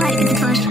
Like is first